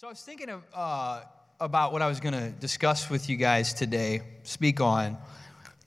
So I was thinking of, uh, about what I was going to discuss with you guys today, speak on.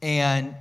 And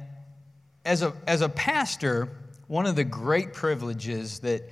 as a, as a pastor, one of the great privileges that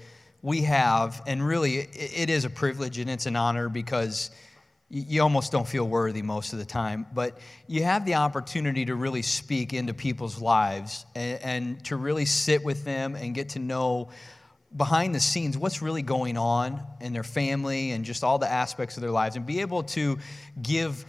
we have, and really it, it is a privilege and it's an honor because you almost don't feel worthy most of the time, but you have the opportunity to really speak into people's lives and, and to really sit with them and get to know behind the scenes what's really going on in their family and just all the aspects of their lives and be able to give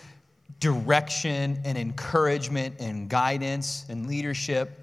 direction and encouragement and guidance and leadership.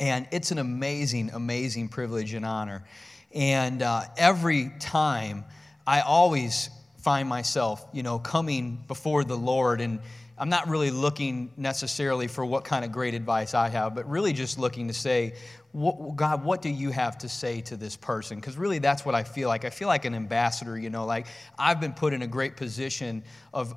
And it's an amazing, amazing privilege and honor. And uh, every time, I always find myself, you know, coming before the Lord and I'm not really looking necessarily for what kind of great advice I have, but really just looking to say, what, God, what do you have to say to this person? Because really, that's what I feel like. I feel like an ambassador, you know, like I've been put in a great position of,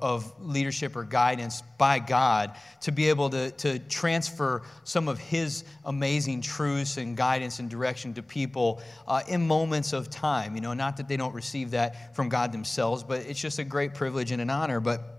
of leadership or guidance by God to be able to, to transfer some of His amazing truths and guidance and direction to people uh, in moments of time. You know, not that they don't receive that from God themselves, but it's just a great privilege and an honor. But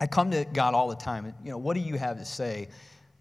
I come to God all the time. You know, what do you have to say?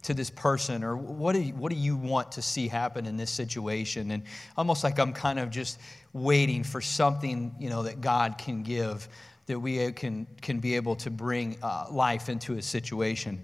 To this person or what do, you, what do you want to see happen in this situation? And almost like i'm kind of just waiting for something you know that god can give that we can, can be able to bring uh, life into a situation.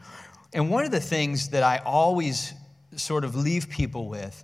And one of the things that i always sort of leave people with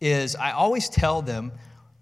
is i always tell them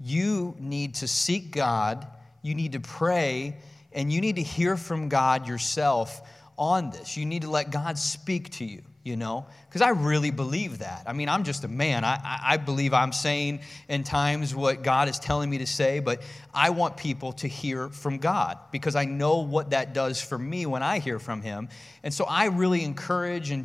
you need to seek god you need to pray and you need to hear from god yourself on this. You need to let god speak to you you know? Because I really believe that. I mean, I'm just a man. I, I believe I'm saying in times what God is telling me to say, but I want people to hear from God because I know what that does for me when I hear from Him. And so I really encourage and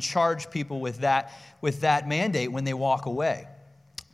charge people with that, with that mandate when they walk away.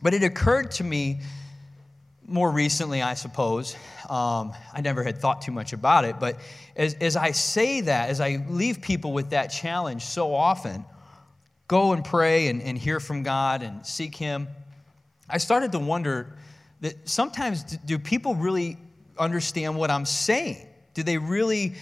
But it occurred to me more recently, I suppose. Um, I never had thought too much about it, but as, as I say that, as I leave people with that challenge so often, go and pray and, and hear from God and seek Him, I started to wonder that sometimes do people really understand what I'm saying? Do they really,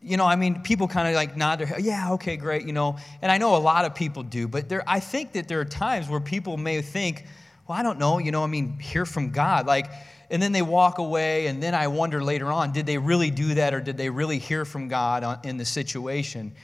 you know, I mean, people kind of like nod their head, yeah, okay, great, you know, and I know a lot of people do, but there, I think that there are times where people may think, well, I don't know, you know, I mean, hear from God. Like, and then they walk away, and then I wonder later on, did they really do that or did they really hear from God in the situation?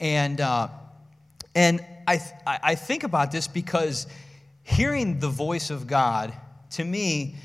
And, uh, and I, I think about this because hearing the voice of God, to me,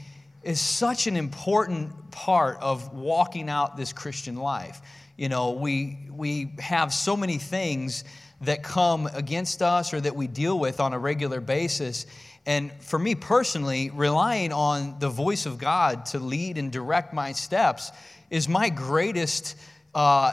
is such an important part of walking out this Christian life. You know, we, we have so many things that come against us or that we deal with on a regular basis. And for me personally, relying on the voice of God to lead and direct my steps is my greatest uh,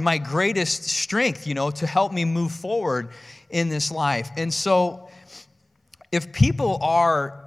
my greatest strength, you know, to help me move forward in this life. And so, if people are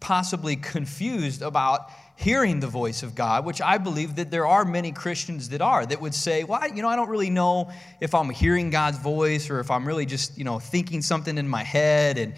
possibly confused about hearing the voice of God, which I believe that there are many Christians that are, that would say, well, you know, I don't really know if I'm hearing God's voice or if I'm really just, you know, thinking something in my head. And,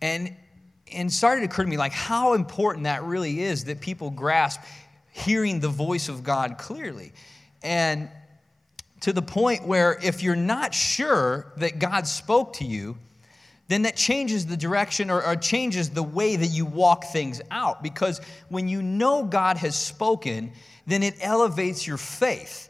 and, and started to occur to me like how important that really is that people grasp hearing the voice of God clearly. And to the point where if you're not sure that God spoke to you, then that changes the direction or, or, changes the way that you walk things out. Because when you know God has spoken, then it elevates your faith.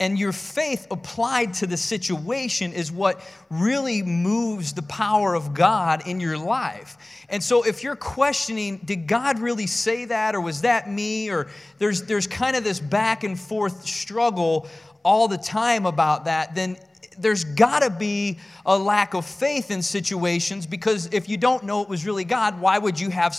And your faith applied to the situation is what really moves the power of God in your life. And so if you're questioning, did God really say that or was that me? Or there's, there's kind of this back and forth struggle all the time about that, then there's got to be a lack of faith in situations because if you don't know it was really God, why would you have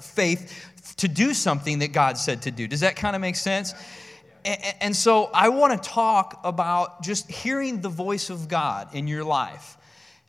faith to do something that God said to do? Does that kind of make sense? And so I want to talk about just hearing the voice of God in your life.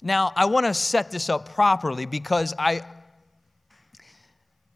Now, I want to set this up properly because I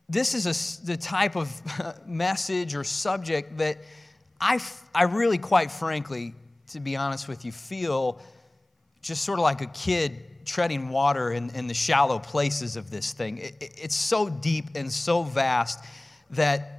this is a, the type of message or subject that I, I really, quite frankly, to be honest with you, feel just sort of like a kid treading water in, in the shallow places of this thing. It, it's so deep and so vast that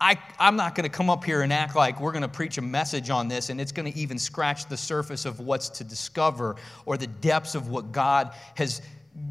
I, I'm not going to come up here and act like we're going to preach a message on this and it's going to even scratch the surface of what's to discover or the depths of what God has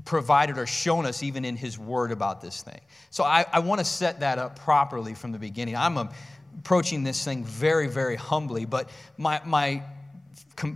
provided or shown us even in His Word about this thing. So I, I want to set that up properly from the beginning. I'm a, approaching this thing very, very humbly, but my, my,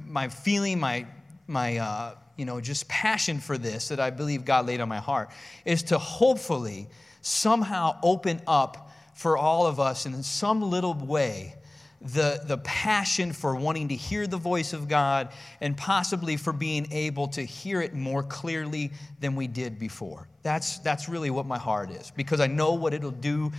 my feeling, my, my uh, you know, just passion for this that I believe God laid on my heart is to hopefully somehow open up for all of us in some little way the, the passion for wanting to hear the voice of God and possibly for being able to hear it more clearly than we did before. That's, that's really what my heart is because I know what it'll do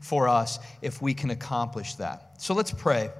for us if we can accomplish that. So let's pray.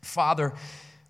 Father,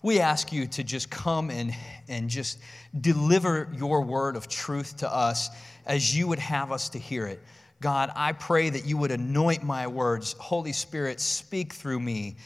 we ask you to just come and, and just deliver your word of truth to us as you would have us to hear it. God, I pray that you would anoint my words. Holy Spirit, speak through me.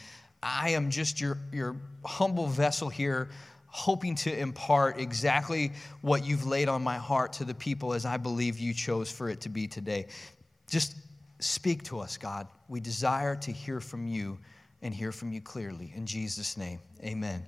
I am just your, your humble vessel here, hoping to impart exactly what you've laid on my heart to the people as I believe you chose for it to be today. Just speak to us, God. We desire to hear from you and hear from you clearly. In Jesus' name, amen.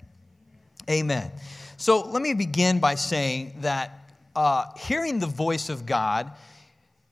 Amen. So let me begin by saying that uh, hearing the voice of God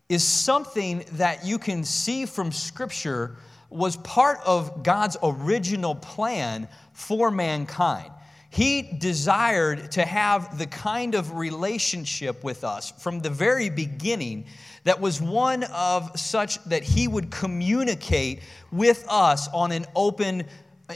is something that you can see from Scripture was part of God's original plan for mankind. He desired to have the kind of relationship with us from the very beginning that was one of such that He would communicate with us on an open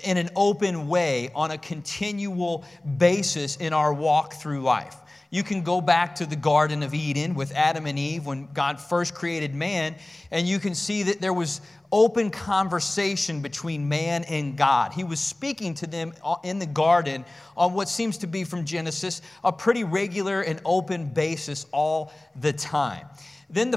in an open way on a continual basis in our walk through life. You can go back to the Garden of Eden with Adam and Eve when God first created man, and you can see that there was open conversation between man and God. He was speaking to them in the garden on what seems to be from Genesis a pretty regular and open basis all the time. Then the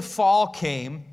fall came,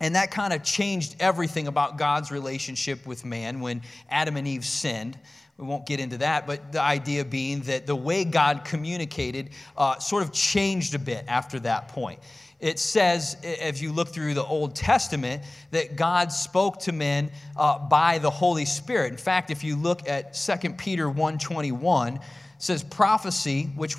and that kind of changed everything about God's relationship with man when Adam and Eve sinned. We won't get into that, but the idea being that the way God communicated uh, sort of changed a bit after that point. It says, if you look through the Old Testament, that God spoke to men uh, by the Holy Spirit. In fact, if you look at 2 Peter 121, says prophecy, which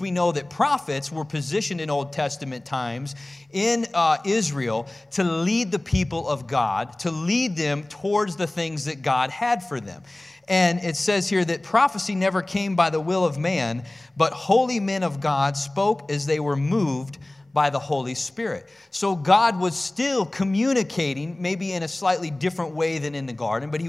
we know that prophets were positioned in Old Testament times in uh, Israel to lead the people of God, to lead them towards the things that God had for them. And it says here that prophecy never came by the will of man, but holy men of God spoke as they were moved by the Holy Spirit. So God was still communicating, maybe in a slightly different way than in the garden, but He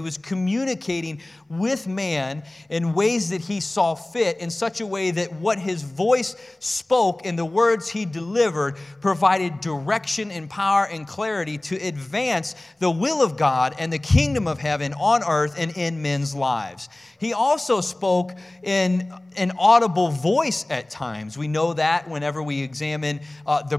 was communicating with man in ways that He saw fit, in such a way that what His voice spoke and the words He delivered provided direction and power and clarity to advance the will of God and the kingdom of heaven on earth and in men's lives. He also spoke in an audible voice at times. We know that whenever we examine uh, the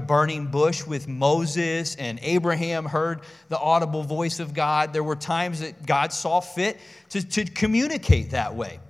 burning bush with Moses and Abraham heard the audible voice of God. There were times that God saw fit to, to communicate that way.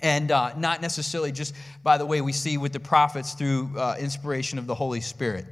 And uh, not necessarily just by the way we see with the prophets through uh, inspiration of the Holy Spirit.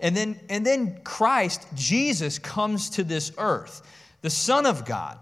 And then, and then Christ, Jesus, comes to this earth, the Son of God,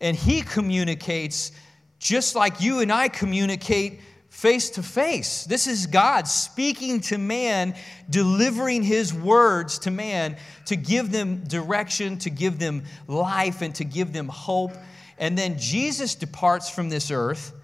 and he communicates just like you and I communicate face to face. This is God speaking to man, delivering his words to man to give them direction, to give them life, and to give them hope. And then Jesus departs from this earth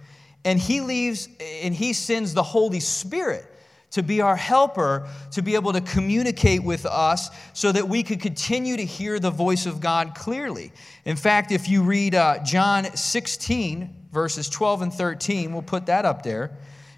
and he leaves and he sends the Holy Spirit to be our helper, to be able to communicate with us so that we could continue to hear the voice of God clearly. In fact, if you read uh, John 16, verses 12 and 13, we'll put that up there.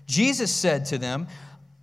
Jesus said to them,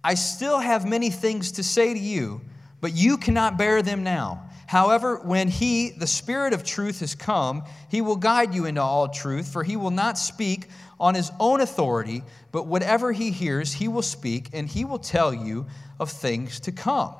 I still have many things to say to you, but you cannot bear them now. However, when He, the Spirit of truth, has come, He will guide you into all truth, for He will not speak on His own authority, but whatever He hears, He will speak, and He will tell you of things to come.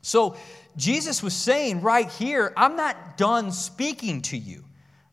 So, Jesus was saying right here, I'm not done speaking to you.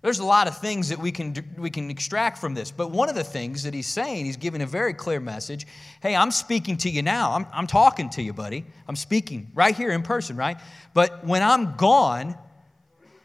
There's a lot of things that we can, we can extract from this, but one of the things that he's saying, he's giving a very clear message. Hey, I'm speaking to you now. I'm, I'm talking to you, buddy. I'm speaking right here in person, right? But when I'm gone,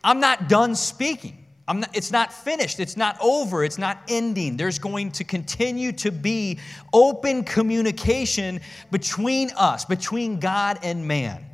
I'm not done speaking. Not, it's not finished. It's not over. It's not ending. There's going to continue to be open communication between us, between God and man.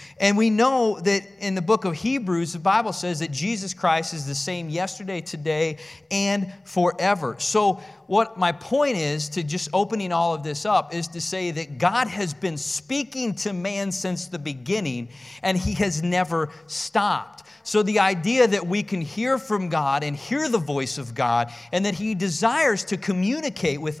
And we know that in the book of Hebrews, the Bible says that Jesus Christ is the same yesterday, today, and forever. So, what my point is to just opening all of this up is to say that God has been speaking to man since the beginning, and he has never stopped. So, the idea that we can hear from God and hear the voice of God, and that He desires to communicate with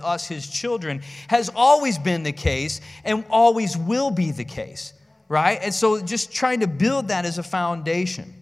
us, His children, has always been the case and always will be the case right? And so just trying to build that as a foundation.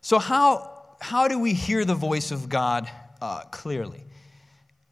So, how, how do we hear the voice of God uh, clearly?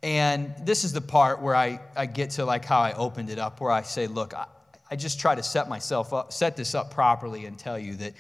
And this is the part where I, I get to like how I opened it up, where I say, look, I, I just try to set myself up, set this up properly and tell you that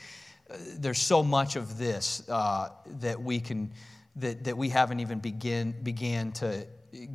uh, there's so much of this uh, that we can, that, that we haven't even begin, began to,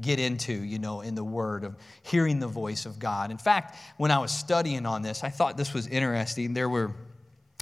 get into, you know, in the Word of hearing the voice of God. In fact, when I was studying on this, I thought this was interesting. There were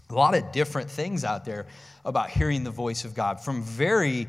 a lot of different things out there about hearing the voice of God from very,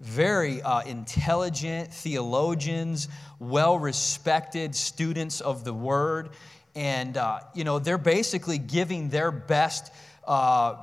very uh, intelligent theologians, well respected students of the Word. And, uh, you know, they're basically giving their best. Uh,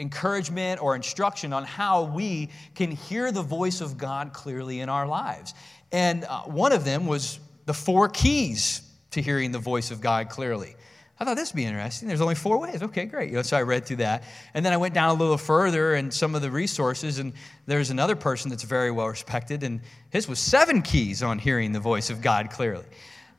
encouragement or instruction on how we can hear the voice of God clearly in our lives. And uh, one of them was the four keys to hearing the voice of God clearly. I thought this would be interesting. There's only four ways. Okay, great. You know, so I read through that. And then I went down a little further and some of the resources, and there's another person that's very well respected, and his was seven keys on hearing the voice of God clearly.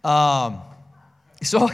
Um, so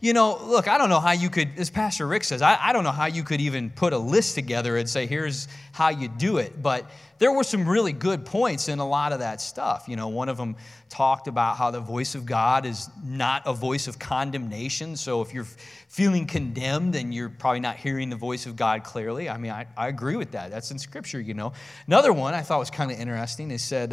you know, look, I don't know how you could, as Pastor Rick says, I, I, don't know how you could even put a list together and say, here's how you do it. But there were some really good points in a lot of that stuff. You know, one of them talked about how the voice of God is not a voice of condemnation. So if you're feeling condemned and you're probably not hearing the voice of God clearly, I mean, I, I agree with that. That's in Scripture, you know. Another one I thought was kind of interesting. It said,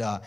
uh,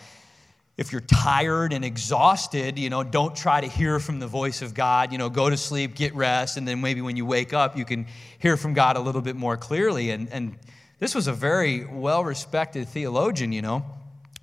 if you're tired and exhausted, you know, don't try to hear from the voice of God. You know, go to sleep, get rest, and then maybe when you wake up, you can hear from God a little bit more clearly. And, and this was a very well respected theologian, you know.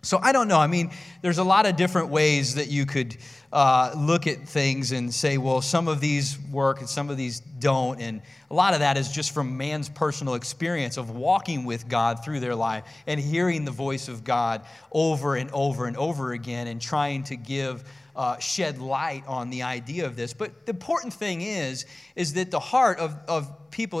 So I don't know. I mean, there's a lot of different ways that you could uh, look at things and say, well, some of these work and some of these don't. And a lot of that is just from man's personal experience of walking with God through their life and hearing the voice of God over and over and over again and trying to give uh, shed light on the idea of this. But the important thing is, is that the heart of, of people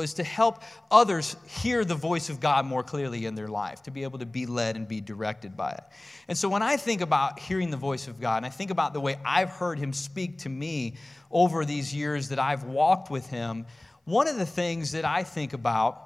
is to help others hear the voice of God more clearly in their life, to be able to be led and be directed by it. And so when I think about hearing the voice of God, and I think about the way I've heard him speak to me over these years that I've walked with him, one of the things that I think about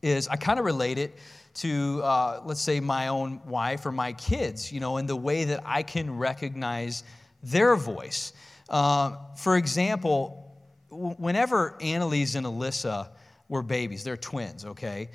is I kind of relate it to, uh, let's say, my own wife or my kids, you know, in the way that I can recognize their voice. Uh, for example, whenever Annalise and Alyssa were babies, they're twins, okay?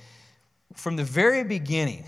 From the very beginning,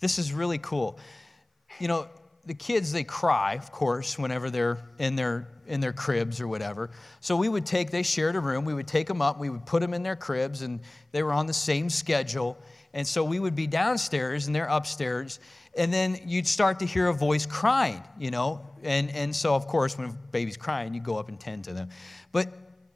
this is really cool. You know, the kids they cry, of course, whenever they're in their in their cribs or whatever. So we would take they shared a room, we would take them up, we would put them in their cribs and they were on the same schedule. And so we would be downstairs and they're upstairs and then you'd start to hear a voice crying, you know? And, and so, of course, when a baby's crying, you go up and tend to them. But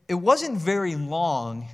it wasn't very long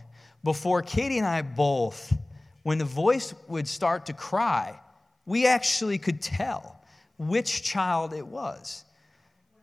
before Katie and I both, when the voice would start to cry, we actually could tell which child it was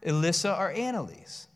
Alyssa or Annalise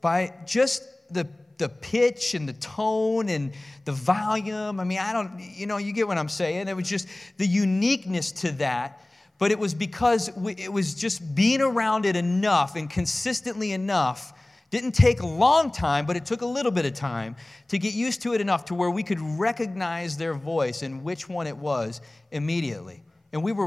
by just the the pitch and the tone and the volume. I mean, I don't, you know, you get what I'm saying. It was just the uniqueness to that. But it was because we, it was just being around it enough and consistently enough. Didn't take a long time, but it took a little bit of time to get used to it enough to where we could recognize their voice and which one it was immediately. And we were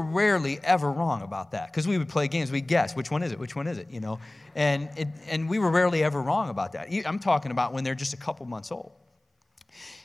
rarely ever wrong about that because we would play games. We'd guess, which one is it? Which one is it? You know? And, it, and we were rarely ever wrong about that. I'm talking about when they're just a couple months old.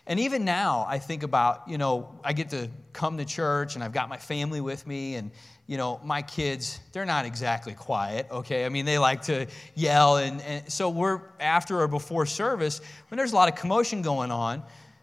And even now, I think about, you know, I get to come to church and I've got my family with me, and, you know, my kids, they're not exactly quiet, okay? I mean, they like to yell. And, and so we're after or before service, when there's a lot of commotion going on,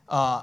uh,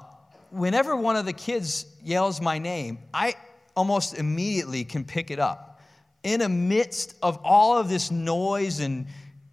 whenever one of the kids yells my name, I almost immediately can pick it up. In the midst of all of this noise and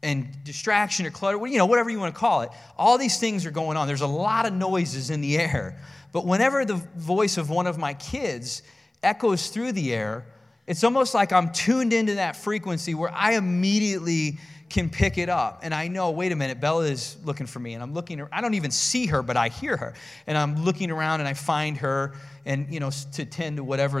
and distraction or clutter, you know, whatever you want to call it, all these things are going on. There's a lot of noises in the air. But whenever the voice of one of my kids echoes through the air, it's almost like I'm tuned into that frequency where I immediately can pick it up and I know, wait a minute, Bella is looking for me and I'm looking, I don't even see her, but I hear her and I'm looking around and I find her and, you know, to tend to whatever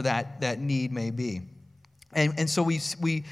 that, that need may be. And, and so we, we,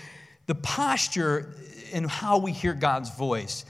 the posture and how we hear God's voice,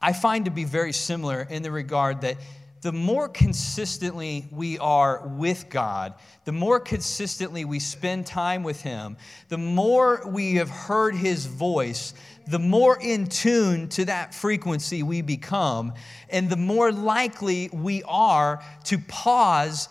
I find to be very similar in the regard that the more consistently we are with God, the more consistently we spend time with Him, the more we have heard His voice, the more in tune to that frequency we become, and the more likely we are to pause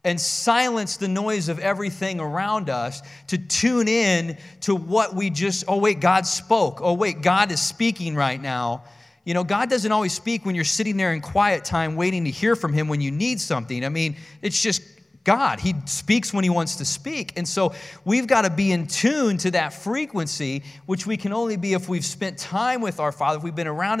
and silence the noise of everything around us to tune in to what we just, oh, wait, God spoke. Oh, wait, God is speaking right now you know, God doesn't always speak when you're sitting there in quiet time waiting to hear from Him when you need something. I mean, it's just God. He speaks when He wants to speak. And so we've got to be in tune to that frequency, which we can only be if we've spent time with our Father, if we've been around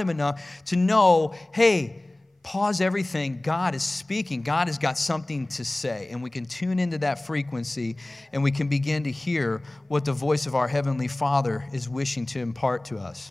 Him enough to know, hey, pause everything. God is speaking. God has got something to say. And we can tune into that frequency and we can begin to hear what the voice of our Heavenly Father is wishing to impart to us.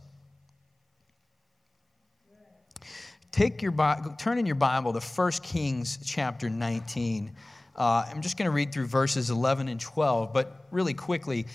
Take your turn in your Bible to 1 Kings chapter 19. Uh, I'm just going to read through verses 11 and 12, but really quickly,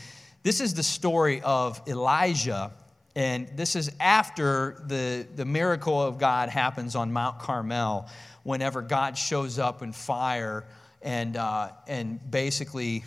this is the story of Elijah, and this is after the, the miracle of God happens on Mount Carmel, whenever God shows up in fire and, uh, and basically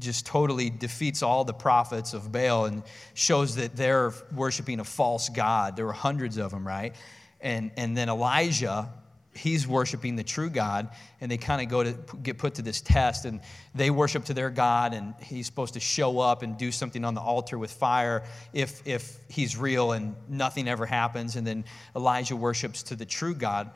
just totally defeats all the prophets of Baal and shows that they're worshiping a false God. There were hundreds of them, right? And, and then Elijah, he's worshiping the true God, and they kind of go to get put to this test, and they worship to their God, and he's supposed to show up and do something on the altar with fire if, if he's real, and nothing ever happens. And then Elijah worships to the true God.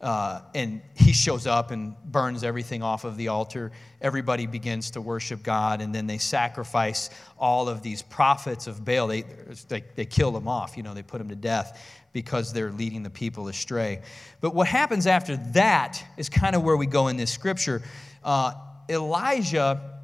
Uh, and he shows up and burns everything off of the altar. Everybody begins to worship God, and then they sacrifice all of these prophets of Baal. They, they, they kill them off, you know, they put them to death because they're leading the people astray. But what happens after that is kind of where we go in this scripture. Uh, Elijah,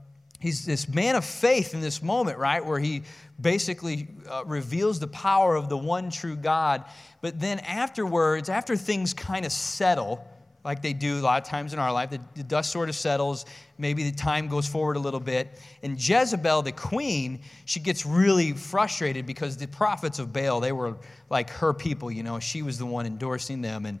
he's this man of faith in this moment, right? Where he basically uh, reveals the power of the one true God. But then afterwards, after things kind of settle, like they do a lot of times in our life. The, the, dust sort of settles. Maybe the time goes forward a little bit. And Jezebel, the queen, she gets really frustrated because the prophets of Baal, they were like her people, you know. She was the one endorsing them. And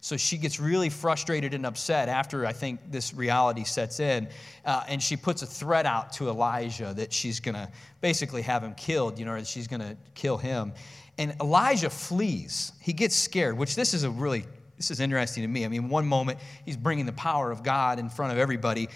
so she gets really frustrated and upset after I think this reality sets in. Uh, and she puts a threat out to Elijah that she's going to basically have him killed, you know, or she's going to kill him. And Elijah flees. He gets scared, which this is a really this is interesting to me. I mean, one moment he's bringing the power of God in front of everybody,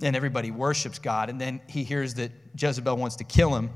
and everybody worships God, and then he hears that Jezebel wants to kill him,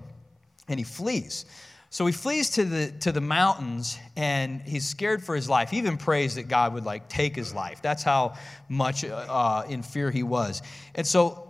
and he flees. So he flees to the, to the mountains and he's scared for his life. He even prays that God would like take his life. That's how much uh, in fear he was. And so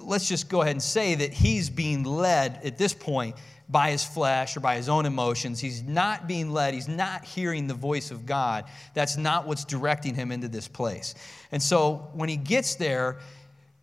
let's just go ahead and say that he's being led at this point by his flesh or by his own emotions. He's not being led. He's not hearing the voice of God. That's not what's directing him into this place. And so when he gets there,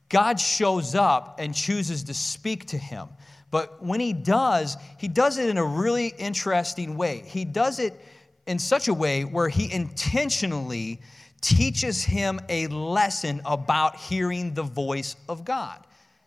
God shows up and chooses to speak to him. But when he does, he does it in a really interesting way. He does it in such a way where he intentionally teaches him a lesson about hearing the voice of God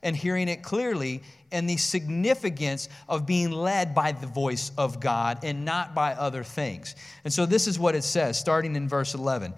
and hearing it clearly and the significance of being led by the voice of God and not by other things. And so this is what it says, starting in verse 11.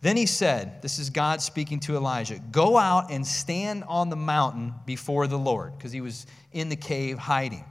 Then he said, This is God speaking to Elijah, go out and stand on the mountain before the Lord, because he was in the cave hiding.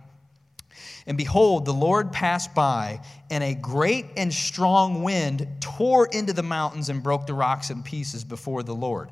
And behold, the Lord passed by, and a great and strong wind tore into the mountains and broke the rocks in pieces before the Lord.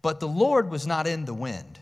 But the Lord was not in the wind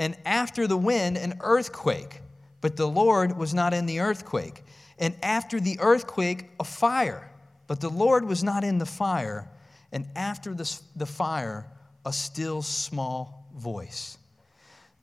and after the wind, an earthquake. But the Lord was not in the earthquake. And after the earthquake, a fire. But the Lord was not in the fire. And after the, the fire, a still small voice.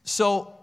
So,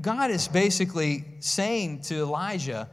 God is basically saying to Elijah,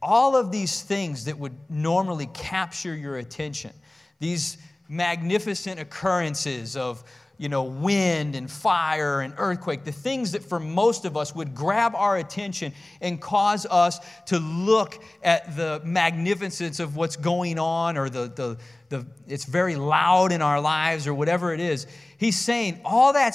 all of these things that would normally capture your attention, these magnificent occurrences of you know, wind and fire and earthquake, the things that for most of us would grab our attention and cause us to look at the magnificence of what's going on or the, the, the it's very loud in our lives or whatever it is. He's saying, all that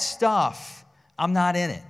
stuff, I'm not in it,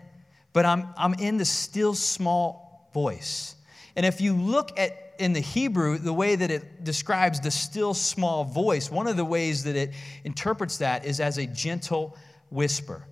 but I'm, I'm in the still small voice. And if you look at in the Hebrew, the way that it describes the still small voice, one of the ways that it interprets that is as a gentle whisper.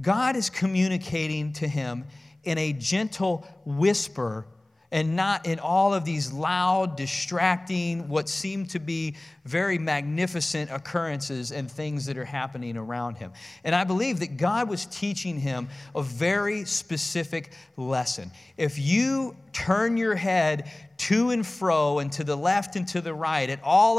God is communicating to him in a gentle whisper and not in all of these loud, distracting, what seem to be very magnificent occurrences and things that are happening around him. And I believe that God was teaching him a very specific lesson. If you turn your head to and fro and to the left and to the right at all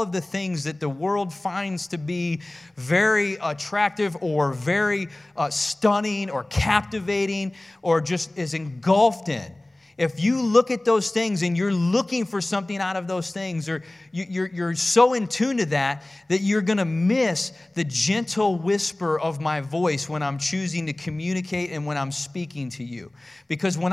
of the things that the world finds to be very attractive or very uh, stunning or captivating or just is engulfed in if you look at those things and you're looking for something out of those things, or you're, you're so in tune to that that you're going to miss the gentle whisper of my voice when I'm choosing to communicate and when I'm speaking to you. Because when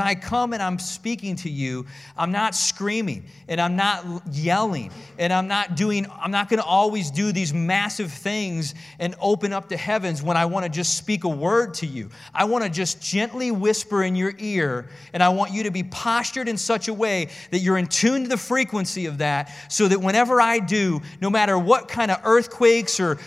I come and I'm speaking to you, I'm not screaming and I'm not yelling and I'm not doing, I'm not going to always do these massive things and open up the heavens when I want to just speak a word to you. I want to just gently whisper in your ear and I want you to be postured in such a way that you're in tune to the frequency of that so that whenever I do, no matter what kind of earthquakes or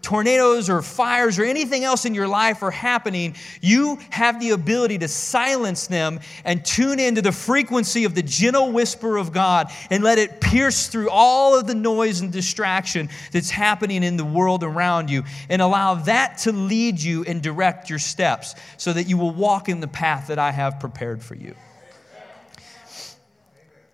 tornadoes or fires or anything else in your life are happening, you have the ability to silence them and tune into the frequency of the gentle whisper of God and let it pierce through all of the noise and distraction that's happening in the world around you and allow that to lead you and direct your steps so that you will walk in the path that I have prepared for you.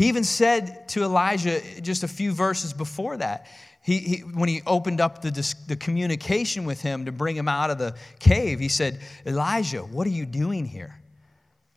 He even said to Elijah just a few verses before that, he, he, when he opened up the, the communication with him to bring him out of the cave, he said, Elijah, what are you doing here?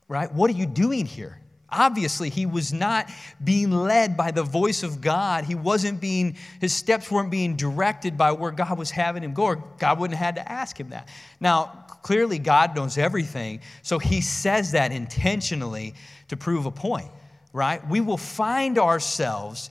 Right? What are you doing here? Obviously, he was not being led by the voice of God. He wasn't being, his steps weren't being directed by where God was having him go, or God wouldn't have had to ask him that. Now, clearly, God knows everything, so he says that intentionally to prove a point right? We will find ourselves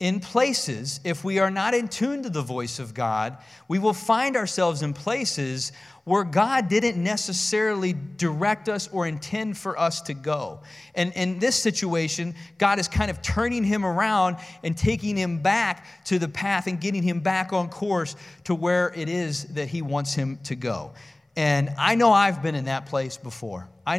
in places, if we are not in tune to the voice of God, we will find ourselves in places where God didn't necessarily direct us or intend for us to go. And in this situation, God is kind of turning him around and taking him back to the path and getting him back on course to where it is that he wants him to go. And I know I've been in that place before. I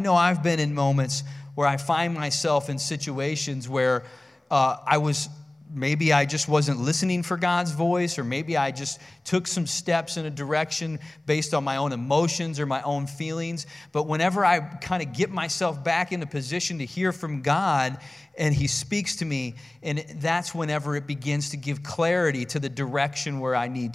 know I've been in moments where I find myself in situations where uh, I was maybe I just wasn't listening for God's voice, or maybe I just took some steps in a direction based on my own emotions or my own feelings. But whenever I kind of get myself back in a position to hear from God and He speaks to me, and that's whenever it begins to give clarity to the direction where I need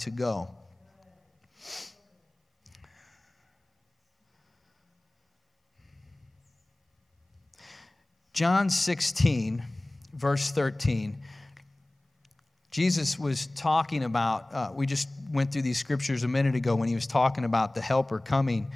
to go. John 16, verse 13. Jesus was talking about, uh, we just went through these scriptures a minute ago when he was talking about the helper coming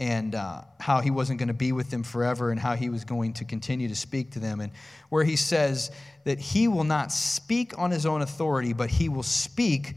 and uh, how he wasn't going to be with them forever and how he was going to continue to speak to them. And where he says that he will not speak on his own authority, but he will speak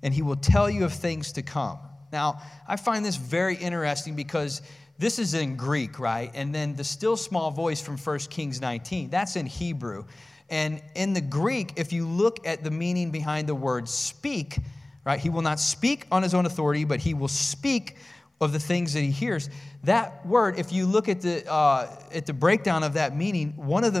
and he will tell you of things to come. Now, I find this very interesting because this is in Greek, right? And then the still small voice from 1 Kings 19, that's in Hebrew. And in the Greek, if you look at the meaning behind the word speak, right, he will not speak on his own authority, but he will speak of the things that he hears. That word, if you look at the, uh, at the breakdown of that meaning, one of the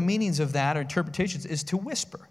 meanings of that or interpretations is to whisper.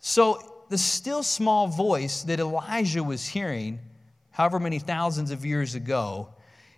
So the still small voice that Elijah was hearing, however many thousands of years ago,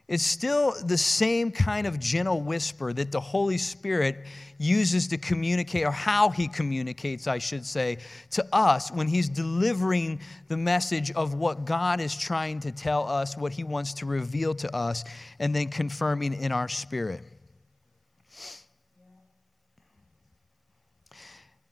It's still the same kind of gentle whisper that the Holy Spirit uses to communicate, or how He communicates, I should say, to us when He's delivering the message of what God is trying to tell us, what He wants to reveal to us, and then confirming in our spirit.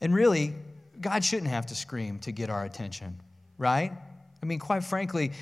And really, God shouldn't have to scream to get our attention, right? I mean, quite frankly,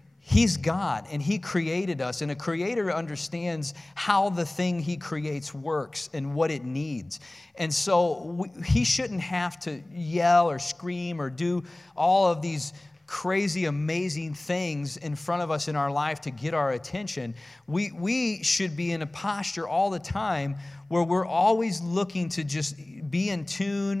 He's God and He created us, and a creator understands how the thing He creates works and what it needs. And so we, He shouldn't have to yell or scream or do all of these crazy, amazing things in front of us in our life to get our attention. We, we should be in a posture all the time where we're always looking to just be in tune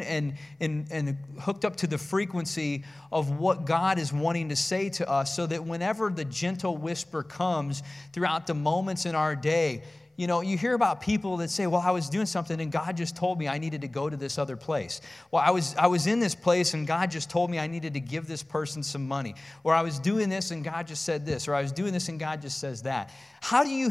and, and, and hooked up to the frequency of what God is wanting to say to us so that whenever the gentle whisper comes throughout the moments in our day, you know, you hear about people that say, Well, I was doing something and God just told me I needed to go to this other place. Well, I was, I was in this place and God just told me I needed to give this person some money. Or I was doing this and God just said this. Or I was doing this and God just says that. How do you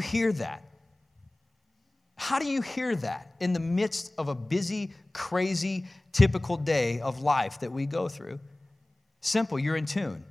hear that? How do you hear that in the midst of a busy, crazy, typical day of life that we go through? Simple, you're in tune.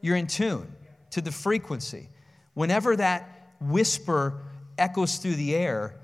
You're in tune to the frequency. Whenever that whisper echoes through the air,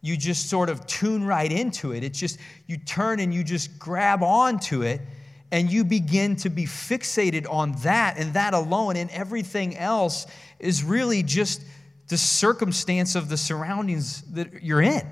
you just sort of tune right into it. It's just, you turn and you just grab onto it and you begin to be fixated on that and that alone, and everything else is really just the circumstance of the surroundings that you're in.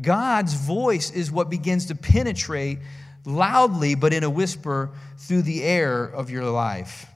God's voice is what begins to penetrate loudly, but in a whisper, through the air of your life.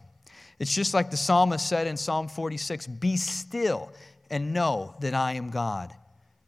It's just like the psalmist said in Psalm 46 Be still and know that I am God.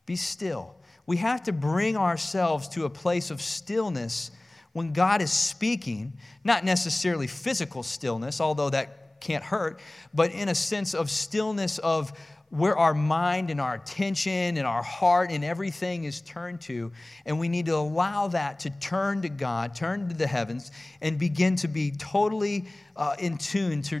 Be still. We have to bring ourselves to a place of stillness when God is speaking, not necessarily physical stillness, although that can't hurt, but in a sense of stillness of where our mind and our attention and our heart and everything is turned to. And we need to allow that to turn to God, turn to the heavens, and begin to be totally uh, in tune to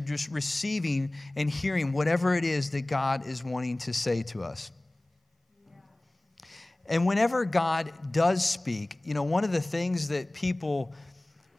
just receiving and hearing whatever it is that God is wanting to say to us. And whenever God does speak, you know, one of the things that people,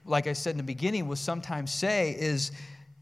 like I said in the beginning, will sometimes say is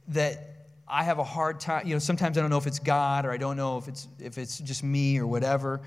that I have a hard time, you know, sometimes I don't know if it's God or I don't know if it's, if it's just me or whatever.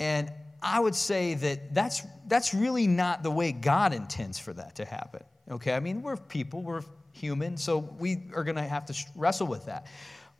And I would say that that's, that's really not the way God intends for that to happen. Okay, I mean, we're people, we're human, so we are going to have to wrestle with that.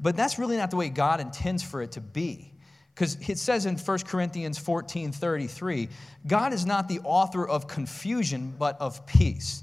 But that's really not the way God intends for it to be. Because it says in 1 Corinthians 14 33, God is not the author of confusion, but of peace.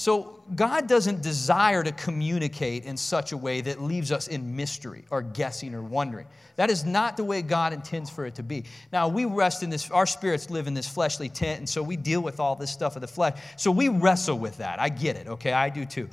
So, God doesn't desire to communicate in such a way that leaves us in mystery or guessing or wondering. That is not the way God intends for it to be. Now, we rest in this, our spirits live in this fleshly tent, and so we deal with all this stuff of the flesh. So, we wrestle with that. I get it, okay? I do too.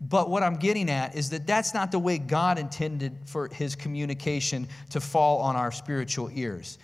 But what I'm getting at is that that's not the way God intended for his communication to fall on our spiritual ears.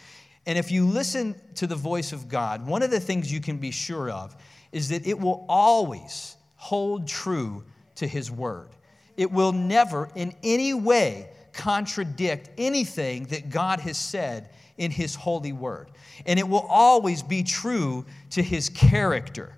And if you listen to the voice of God, one of the things you can be sure of is that it will always hold true to his word. It will never in any way contradict anything that God has said in his holy word. And it will always be true to his character.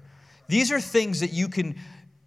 These are things that you can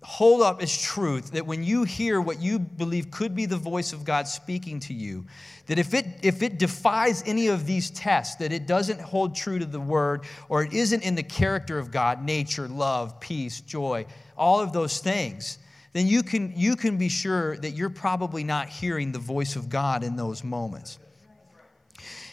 hold up as truth that when you hear what you believe could be the voice of God speaking to you, that if it, if it defies any of these tests, that it doesn't hold true to the word or it isn't in the character of God, nature, love, peace, joy, all of those things, then you can, you can be sure that you're probably not hearing the voice of God in those moments.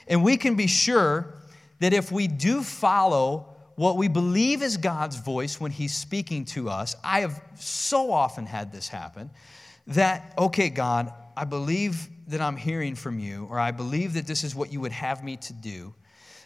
And we can be sure that if we do follow what we believe is God's voice when He's speaking to us, I have so often had this happen that, okay, God, I believe that I'm hearing from you, or I believe that this is what you would have me to do.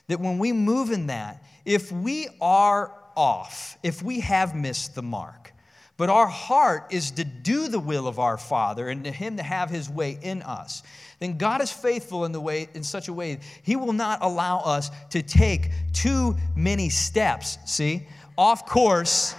That when we move in that, if we are off, if we have missed the mark, but our heart is to do the will of our Father and to Him to have His way in us, then God is faithful in the way in such a way He will not allow us to take too many steps. See, off course,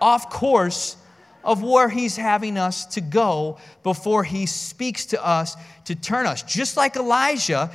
off course of where He's having us to go before He speaks to us to turn us. Just like Elijah,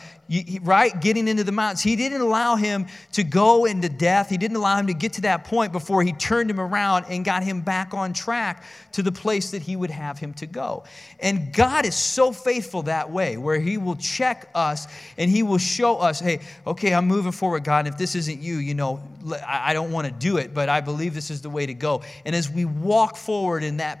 right, getting into the mountains, he didn't allow him to go into death. He didn't allow him to get to that point before he turned him around and got him back on track to the place that he would have him to go. And God is so faithful that way, where he will check us and he will show us, hey, okay, I'm moving forward, God. And if this isn't you, you know, I don't want to do it, but I believe this is the way to go. And as we walk forward in that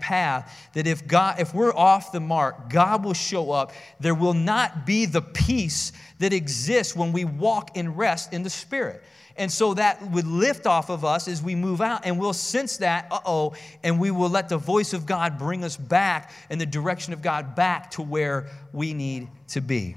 path, that if God, if we're off the mark, God will show up. There will not be the peace that exists when we walk in rest in the Spirit. And so that would lift off of us as we move out, and we'll sense that, uh oh, and we will let the voice of God bring us back in the direction of God back to where we need to be.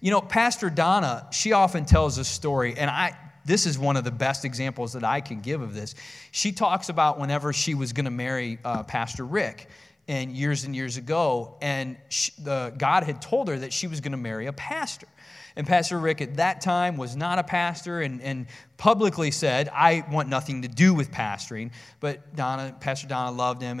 You know, Pastor Donna, she often tells a story, and I, this is one of the best examples that I can give of this. She talks about whenever she was going to marry uh, Pastor Rick, and years and years ago, and she, the, God had told her that she was going to marry a pastor. And Pastor Rick at that time was not a pastor and, and publicly said, I want nothing to do with pastoring. But Donna, Pastor Donna loved him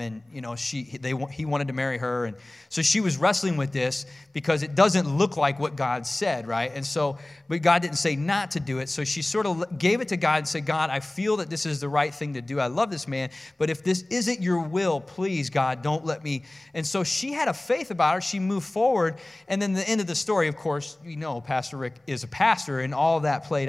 and, you know, she, they, he wanted to marry her. And so she was wrestling with this because it doesn't look like what God said, right? And so, but God didn't say not to do it. So she sort of gave it to God and said, God, I feel that this is the right thing to do. I love this man. But if this isn't your will, please, God, don't let me. And so she had a faith about her. She moved forward. And then the end of the story, of course, you know, Pastor Rick is a pastor and all that played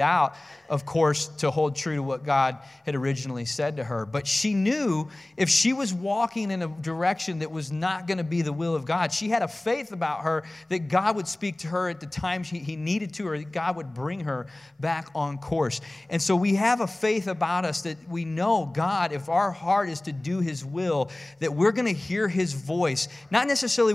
out of course, to hold true to what God had originally said to her. But she knew if she was walking in a direction that was not going to be the will of God, she had a faith about her that God would speak to her at the time he needed to, or that God would bring her back on course. And so we have a faith about us that we know God, if our heart is to do His will, that we're going to hear His voice, not necessarily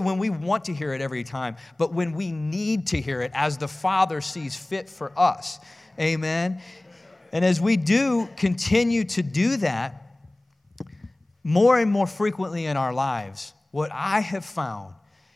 when we want to hear it every time, but when we need to hear it as the Father sees fit for us. Amen. And as we do continue to do that more and more frequently in our lives, what I have found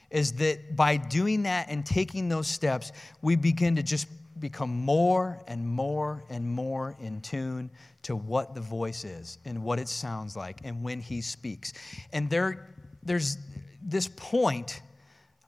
is that by doing that and taking those steps, we begin to just become more and more and more in tune to what the voice is and what it sounds like and when he speaks. And there, there's this point,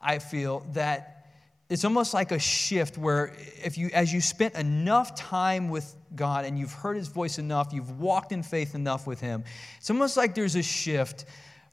I feel, that it's almost like a shift where if you as you spent enough time with God and you've heard his voice enough, you've walked in faith enough with him, it's almost like there's a shift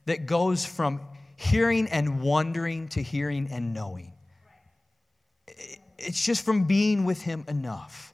that goes from hearing and wondering to hearing and knowing. It's just from being with him enough,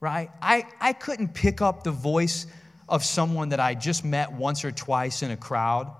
right? I, I couldn't pick up the voice of someone that I just met once or twice in a crowd,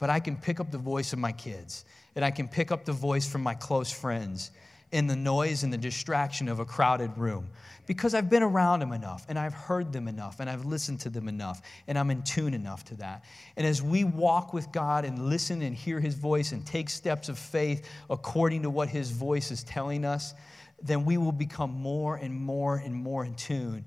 but I can pick up the voice of my kids and I can pick up the voice from my close friends in the noise and the distraction of a crowded room because I've been around them enough and I've heard them enough and I've listened to them enough and I'm in tune enough to that. And as we walk with God and listen and hear His voice and take steps of faith according to what His voice is telling us, then we will become more and more and more in tune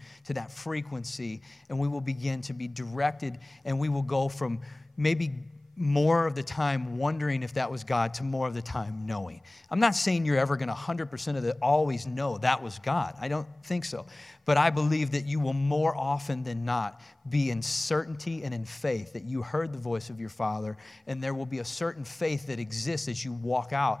to that frequency and we will begin to be directed and we will go from maybe more of the time wondering if that was God to more of the time knowing. I'm not saying you're ever going to 100% of the always know that was God. I don't think so. But I believe that you will more often than not be in certainty and in faith that you heard the voice of your Father, and there will be a certain faith that exists as you walk out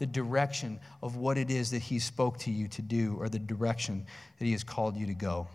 the direction of what it is that He spoke to you to do or the direction that He has called you to go.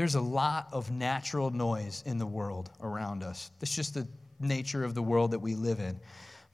There's a lot of natural noise in the world around us. It's just the nature of the world that we live in.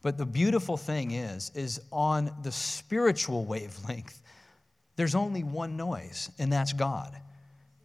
But the beautiful thing is, is on the spiritual wavelength, there's only one noise, and that's God.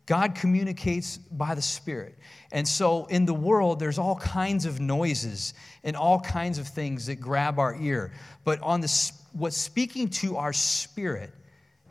God communicates by the Spirit. And so in the world, there's all kinds of noises and all kinds of things that grab our ear. But on the, what's speaking to our spirit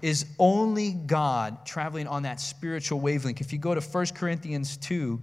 is only God traveling on that spiritual wavelength. If you go to 1 Corinthians 2,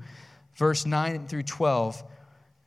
verse 9 through 12,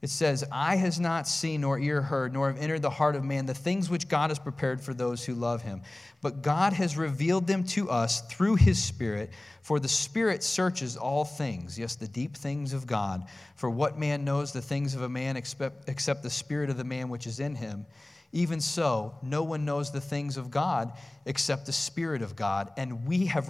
it says, Eye has not seen nor ear heard, nor have entered the heart of man the things which God has prepared for those who love him. But God has revealed them to us through his Spirit. For the Spirit searches all things, yes, the deep things of God. For what man knows the things of a man except, except the Spirit of the man which is in him? Even so, no one knows the things of God except the Spirit of God. And we have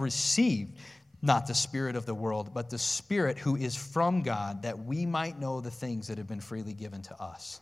received not the spirit of the world, but the spirit who is from God, that we might know the things that have been freely given to us.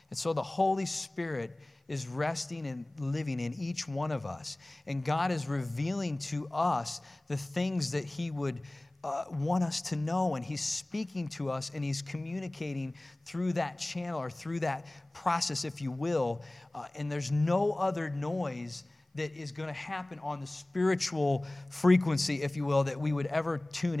And so the Holy Spirit is resting and living in each one of us. And God is revealing to us the things that He would uh, want us to know. And He's speaking to us and He's communicating through that channel or through that process, if you will. Uh, and there's no other noise that is going to happen on the spiritual frequency, if you will, that we would ever tune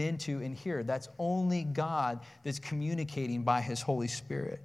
into and hear. That's only God that's communicating by His Holy Spirit.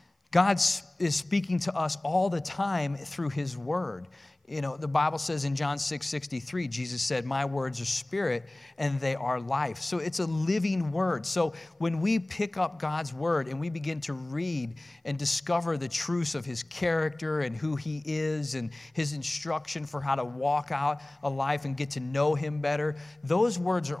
God is speaking to us all the time through His Word. You know, the Bible says in John 6 63, Jesus said, My words are spirit and they are life. So it's a living word. So when we pick up God's word and we begin to read and discover the truths of his character and who he is and his instruction for how to walk out a life and get to know him better, those words are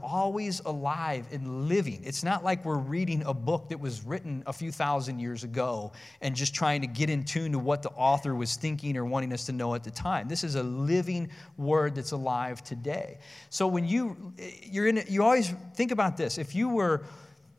always alive and living. It's not like we're reading a book that was written a few thousand years ago and just trying to get in tune to what the author was thinking or wanting us to know at the time. This is a living word that's alive today. So when you you're in you always think about this. If you were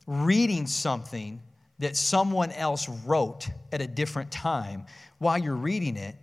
reading something that someone else wrote at a different time while you're reading it,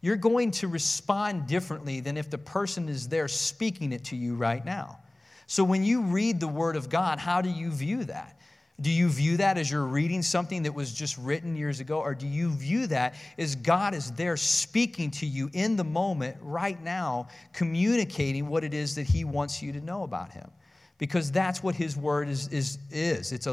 you're going to respond differently than if the person is there speaking it to you right now. So when you read the Word of God, how do you view that? Do you view that as you're reading something that was just written years ago? Or do you view that as God is there speaking to you in the moment, right now, communicating what it is that He wants you to know about Him? Because that's what His Word is, is, is. It's a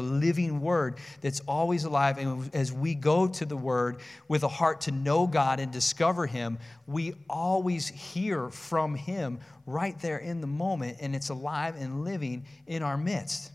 living Word that's always alive. And as we go to the Word with a heart to know God and discover Him, we always hear from Him right there in the moment, and it's alive and living in our midst.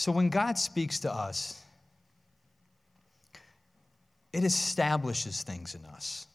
So when God speaks to us, it establishes things in us.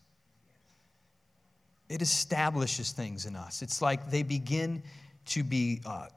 It establishes things in us. It's like they begin to be uh,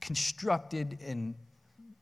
constructed and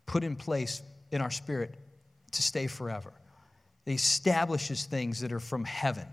put in place in our spirit to stay forever. It establishes things that are from heaven,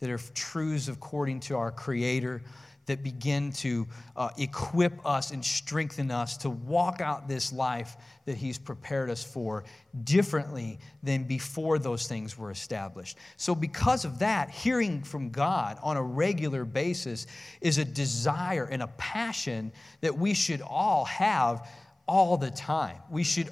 that are truths according to our Creator, that begin to uh, equip us and strengthen us to walk out this life that He's prepared us for differently than before those things were established. So, because of that, hearing from God on a regular basis is a desire and a passion that we should all have all the time. We should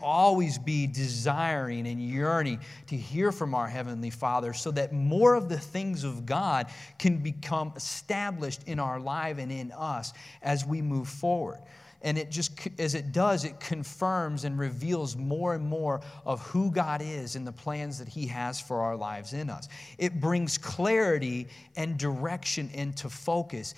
always be desiring and yearning to hear from our Heavenly Father so that more of the things of God can become established in our life and in us as we move forward. And it just, as it does, it confirms and reveals more and more of who God is and the plans that He has for our lives in us. It brings clarity and direction into focus,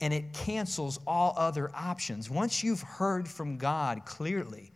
and it cancels all other options. Once you've heard from God clearly,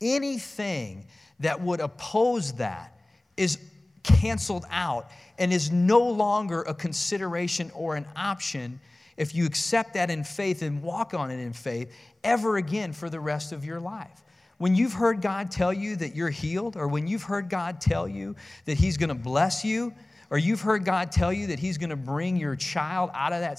anything that would oppose that is canceled out and is no longer a consideration or an option if you accept that in faith and walk on it in faith ever again for the rest of your life. When you've heard God tell you that you're healed, or when you've heard God tell you that He's going to bless you, or you've heard God tell you that He's going to bring your child out of that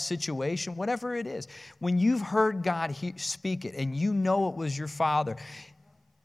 situation, whatever it is, when you've heard God speak it and you know it was your Father,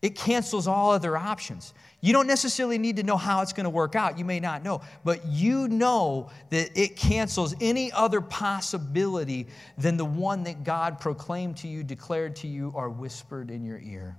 it cancels all other options. You don't necessarily need to know how it's going to work out. You may not know, but you know that it cancels any other possibility than the one that God proclaimed to you, declared to you, or whispered in your ear.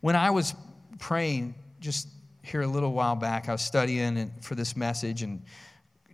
When I was praying just here a little while back, I was studying for this message and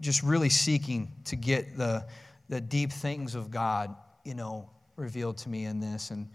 just really seeking to get the, the deep things of God, you know, revealed to me in this. And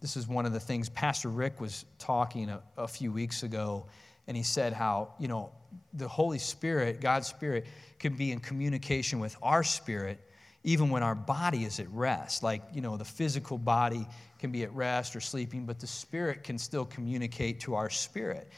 this is one of the things Pastor Rick was talking a, a few weeks ago, and he said how, you know, the Holy Spirit, God's Spirit, can be in communication with our spirit even when our body is at rest. Like, you know, the physical body can be at rest or sleeping, but the spirit can still communicate to our spirit.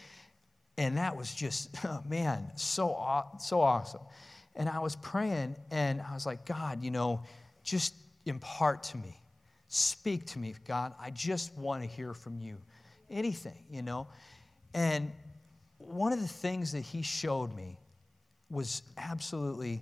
And that was just, oh, man, so, so awesome. And I was praying and I was like, God, you know, just impart to me Speak to me, God. I just want to hear from you. Anything, you know. And one of the things that he showed me was absolutely,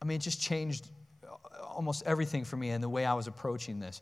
I mean, it just changed uh, almost everything for me and the way I was approaching this.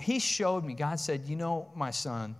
He showed me, God said, You know, my son,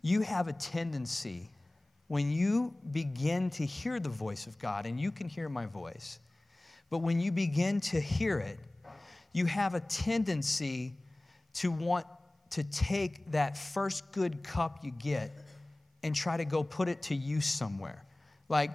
you have a tendency when you begin to hear the voice of God, and you can hear my voice, but when you begin to hear it, you have a tendency to want to take that first good cup you get and try to go put it to use somewhere. Like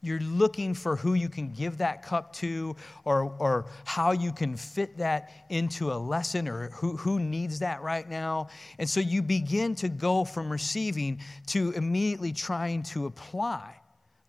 you're looking for who you can give that cup to or, or how you can fit that into a lesson or who, who needs that right now. And so you begin to go from receiving to immediately trying to apply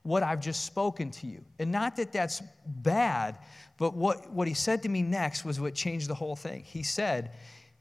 what I've just spoken to you. And not that that's bad, but what, what he said to me next was what changed the whole thing. He said,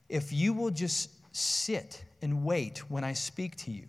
If you will just sit and wait when I speak to you,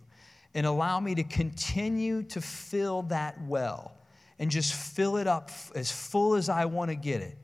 and allow me to continue to fill that well and just fill it up as full as I want to get it,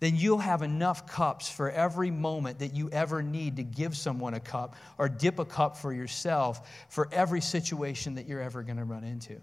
then you'll have enough cups for every moment that you ever need to give someone a cup or dip a cup for yourself for every situation that you're ever going to run into.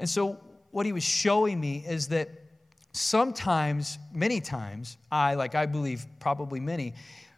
And so, what he was showing me is that sometimes, many times, I, like I believe probably many,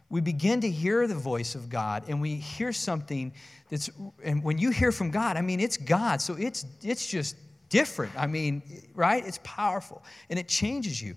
we begin to hear the voice of God and we hear something that's, and when you hear from God, I mean, it's God, so it's, it's just different. I mean, right? It's powerful and it changes you.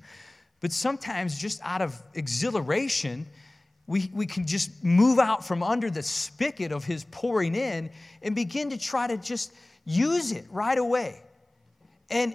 But sometimes, just out of exhilaration, we, we can just move out from under the spigot of His pouring in and begin to try to just use it right away. And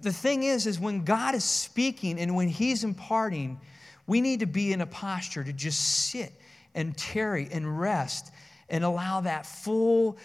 the thing is, is when God is speaking and when He's imparting, we need to be in a posture to just sit and tarry and rest and allow that full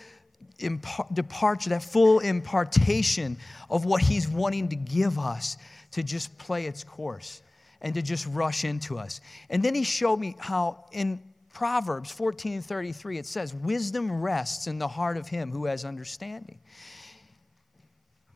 impar- departure, that full impartation of what He's wanting to give us to just play its course and to just rush into us. And then He showed me how in Proverbs 14 33, it says, Wisdom rests in the heart of him who has understanding.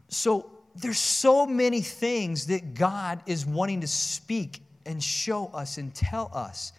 So there's so many things that God is wanting to speak and show us and tell us.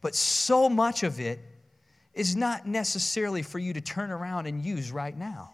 But so much of it is not necessarily for you to turn around and use right now.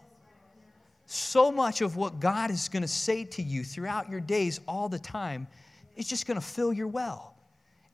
So much of what God is going to say to you throughout your days all the time is just going to fill your well.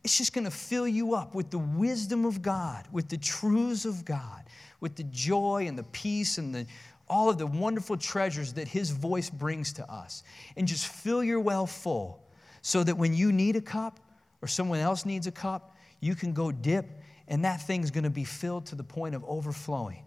It's just going to fill you up with the wisdom of God, with the truths of God, with the joy and the peace and the, all of the wonderful treasures that His voice brings to us. And just fill your well full so that when you need a cup or someone else needs a cup, you can go dip and that thing's going to be filled to the point of overflowing.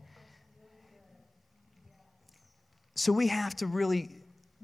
So we have to really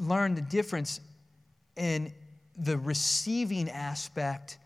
learn the difference in the receiving aspect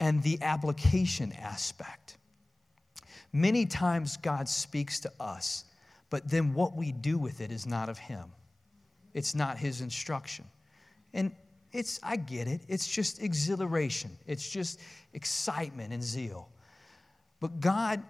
and the application aspect. Many times God speaks to us, but then what we do with it is not of Him. It's not His instruction. And it's, I get it. It's just exhilaration, it's just excitement and zeal. But God,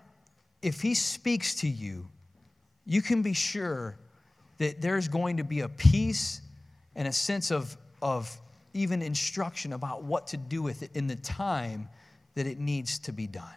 if He speaks to you, you can be sure that there's going to be a peace and a sense of, of even instruction about what to do with it in the time that it needs to be done.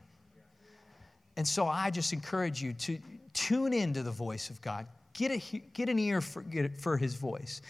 And so I just encourage you to tune into the voice of God. Get, a, get an ear for, get for his voice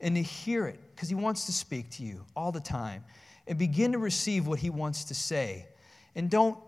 and to hear it because he wants to speak to you all the time and begin to receive what he wants to say. And don't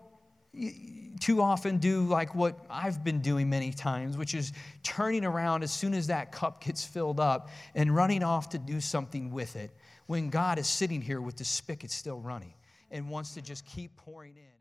too often do like what I've been doing many times, which is turning around as soon as that cup gets filled up and running off to do something with it when God is sitting here with the spigot still running and wants to just keep pouring in.